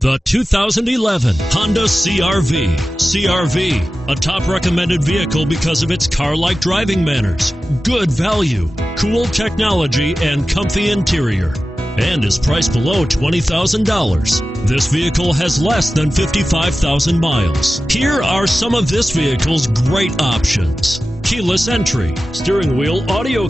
The 2011 Honda CRV. CRV, a top recommended vehicle because of its car like driving manners, good value, cool technology, and comfy interior. And is priced below $20,000. This vehicle has less than 55,000 miles. Here are some of this vehicle's great options keyless entry, steering wheel audio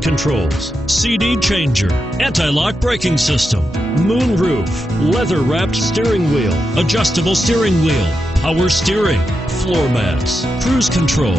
controls, CD changer, anti-lock braking system, moonroof, leather wrapped steering wheel, adjustable steering wheel, power steering, floor mats, cruise control.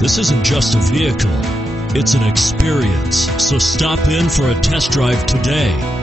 This isn't just a vehicle, it's an experience. So stop in for a test drive today.